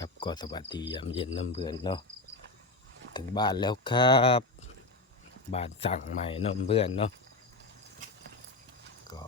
ครับก็สวัสดียามเย็นน้ำเพื่อนเนาะถึงบ้านแล้วครับบ้านสั่งใหม่น้ำเพื่อนเนาะก็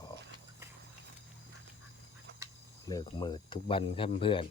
เลิกมืดทุกวันครับเพื่อน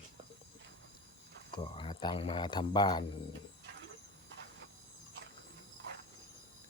ก็หาตังมาทำบ้าน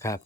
ครับ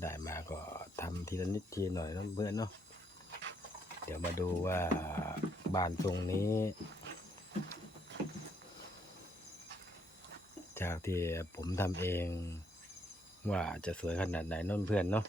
ได้มาก็ทำทีละนิดทีหน่อยน้ำเพื่อนเนาะเดี๋ยวมาดูว่าบ้านตรงนี้ จากที่ผมทำเองว่าจะสวยขนาดไหนน้นเพื่อนเนาะ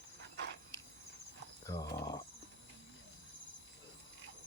ก็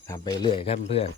ทำไปเรื่อยครับเพื่อน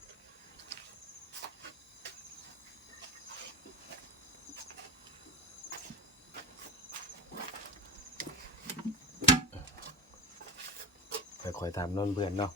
ค่อยๆทำน้นเพื่อนเนาะ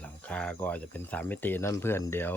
หลังคาก็อาจจะเป็นสามมิตินั่นเพื่อนเดี๋ยว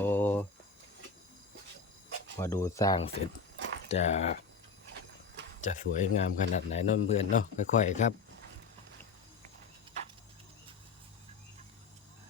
มาดูสร้างเสร็จจะจะสวยงามขนาดไหนนั่นเพื่อนเนาะค่อยๆครับ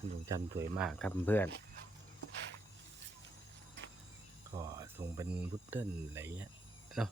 ดวงจันทร์สวยมากครับเพื่อน ก็ทรงเป็นพุดเดิ้ลอะไรเงี้ยเนาะ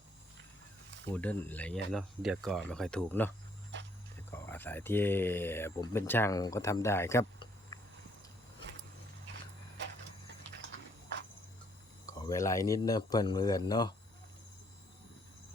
พุดเดิ้ลอะไรเงี้ยเนาะเดี๋ยวก็ไม่ค่อยถูกเนาะแต่ก็อาศัยที่ผมเป็นช่างก็ทำได้ครับ ขอ เวลาอีกนิดนะเพื่อนเพื่อนเนาะ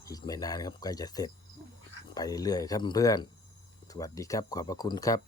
อีกไม่นานครับก็จะเสร็จไปเรื่อยครับเพื่อน สวัสดีครับขอบพระคุณครับ